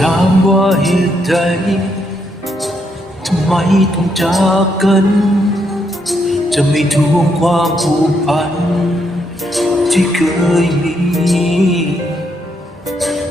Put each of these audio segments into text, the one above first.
ถามว่าเหตุใดทำไมต้องจากกัน จะไม่ทวงความผูกพัน ที่เคยมี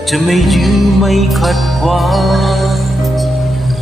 จะไม่ยื้อไม่ขัดขวาง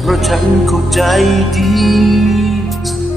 เพราะฉันเข้าใจดี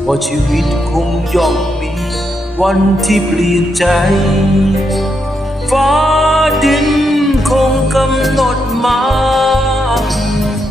ว่าชีวิตคงย่อมมี วันที่เปลี่ยนใจ ฟ้าดิน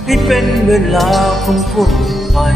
ให้เป็นเวลาของคนใหม่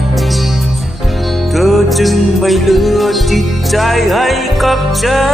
เธอจึงไม่เหลือจิตใจให้กับฉั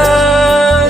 น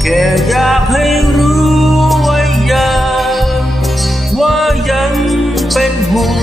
แค่อยากให้รู้ไว้อย่างว่ายังเป็นห่วง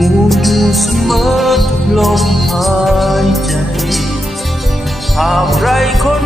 ห่วงอยู่เสมอทุกลมหายใจหากใครคน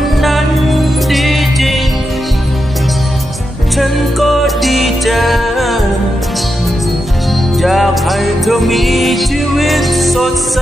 ธอมีชีวิตสดใส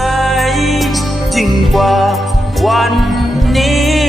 ยิ่งกว่าวันนี้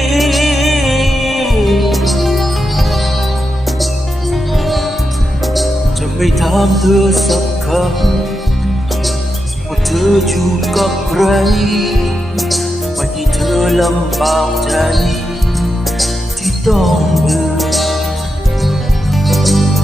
จะไม่ถามเธอสักคำว่าเธออยู่กับใครวันที่เธอลำบากใจ ที่ต้องเบื่อ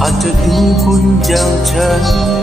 อาจจะดูคุณอย่างฉัน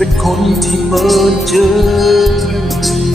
เป็นคนที่เมินเจอ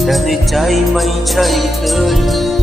แต่ในใจไม่ใช่เธอ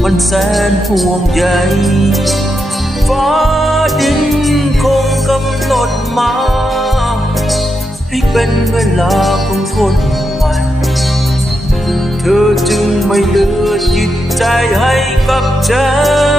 มันแสนห่วงใยฟ้าดินคงกำหนดมาให้เป็นเวลาของคนใหม่เธอจึงไม่เลือจิตใจให้กับฉัน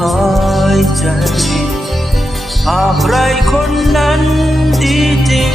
ลมหายใจ หากใครคนนั้นดีจริง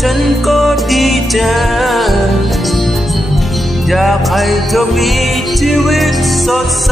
ฉันก็ดีใจอยากให้เธอมีชีวิตสดใส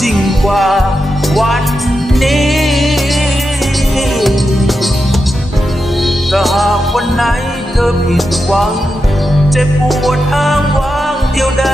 ยิ่งกว่าวันนี้ถ้าหากวันไหนเธอผิดหวัง เจ็บปวดอ้างว้างเดียวดาย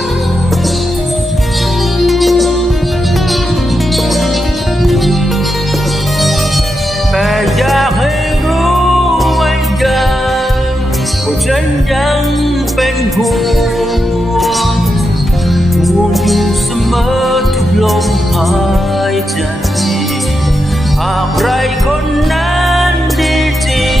ใครคนนั้นดีจริง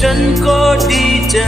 ฉันก็ดีใจ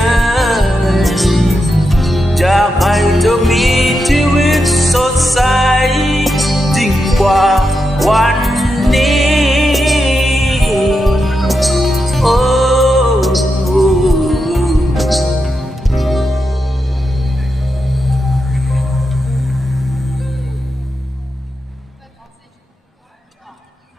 จากให้เธอมีชีวิตสดใส ยิ่งกว่าวัน